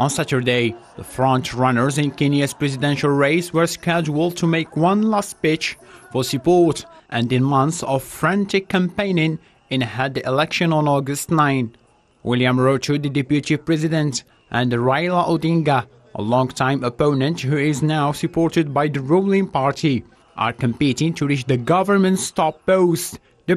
On Saturday, the front runners in Kenya's presidential race were scheduled to make one last speech for support and in months of frantic campaigning in ahead the election on August 9. William Ruto, the deputy president, and Raila Odinga, a long-time opponent who is now supported by the ruling party, are competing to reach the government's top post, the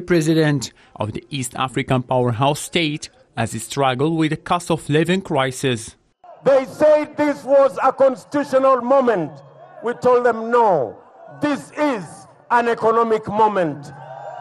president of the East African powerhouse state, as he struggled with the cost of living crisis. They said this was a constitutional moment. We told them no, this is an economic moment.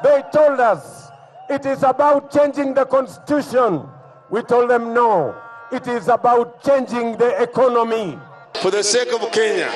They told us it is about changing the constitution. We told them no, it is about changing the economy. For the sake of Kenya,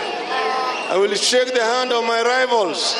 I will shake the hand of my rivals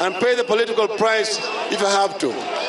and pay the political price if I have to.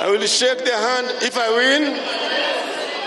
I will shake their hand if I win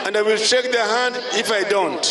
and I will shake their hand if I don't.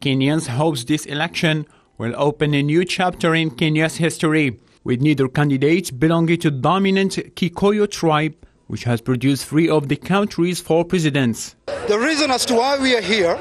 Kenyans hopes this election will open a new chapter in Kenya's history, with neither candidate belonging to dominant Kikuyu tribe, which has produced three of the country's four presidents. The reason as to why we are here,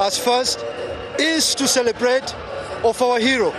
as first, is to celebrate of our hero.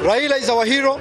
Raila is our hero.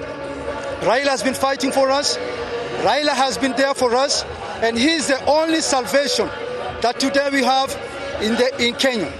Raila has been fighting for us. Raila has been there for us, and he is the only salvation that today we have in, the, in Kenya.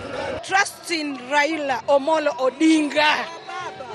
Trust in Raila Amolo Odinga.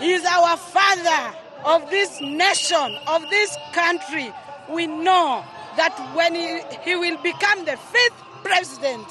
He is our father of this nation, of this country. We know that when he, he will become the fifth president,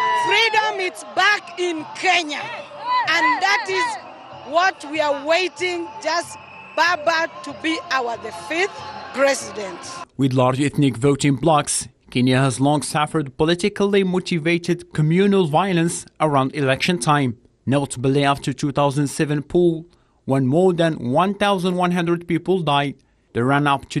freedom is back in Kenya. And that is what we are waiting, just Baba to be our the fifth president. With large ethnic voting blocs, Kenya has long suffered politically motivated communal violence around election time, notably after 2007 poll, when more than 1,100 people died. The run-up to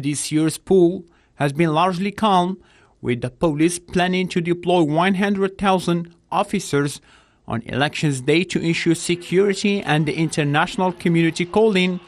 this year's poll has been largely calm, with the police planning to deploy 100,000 officers on elections day to ensure security and the international community calling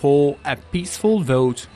for a peaceful vote.